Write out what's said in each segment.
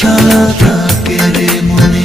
আশা থাকে রে মনে।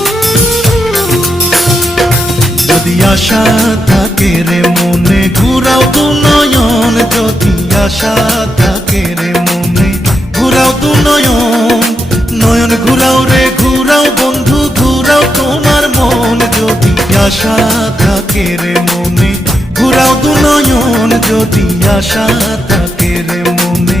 রে মনে, ঘুরাও দু নয়ন। যদি আশা থাকে রে মনে, ঘুরাও দু নয়ন। নয়ন ঘুরাও রে, ঘুরাও বন্ধু, ঘুরাও তোমার মন। যদি আশা থাকে রে মনে, ঘুরাও দু নয়ন। যদি আশা থাকে রে মনে,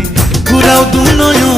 ঘুরাও দু নয়ন।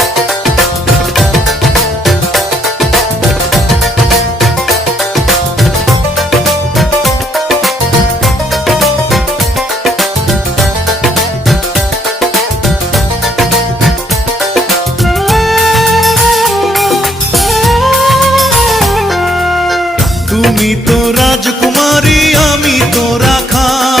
তুমি তো রাজকুমারী, আমি তো রাখাল।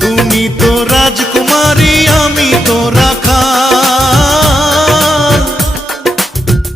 তুমি তো রাজকুমারী, আমি তো রাখাল।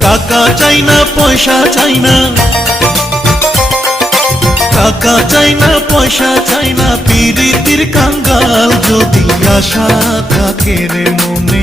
টাকা চাই না, পয়সা চাই না। টাকা চাই না, পয়সা চাই না। পিরিতির কাঙ্গাল যদি আশা থাকে রে মনে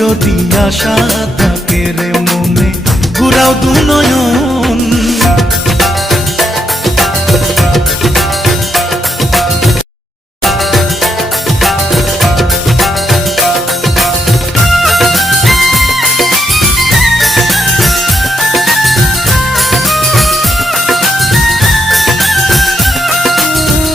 যদি আশা থাকে রে মনে ঘুরাও দু নয়ন।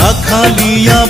রাখালিয়া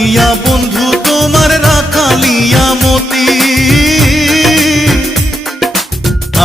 রাখালিয়া বন্ধু, তোমার রাখালিয়া মতি।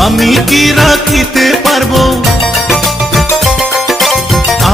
আমি কি রাখিতে পারব?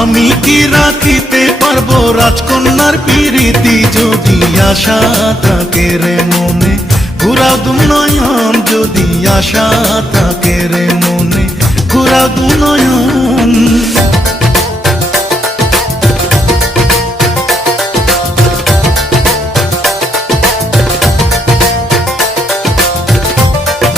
আমি কি রাখিতে পারব? রাজকন্যার পিরিতি যদি আশা থাকে রে মনে ঘুরাও দু নয়ন যদি আশা থাকে রে মনে ঘুরাও দু নয়ন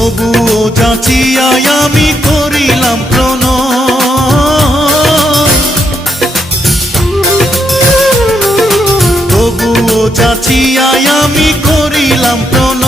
তবুও যাচিয়াই আমি করিলাম প্রণয়। তবুও যাচিয়াই আমি করিলাম প্রণয়।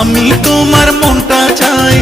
আমি তোমার মনটা চাই।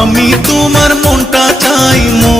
আমি তোমার মনটা চাই মনের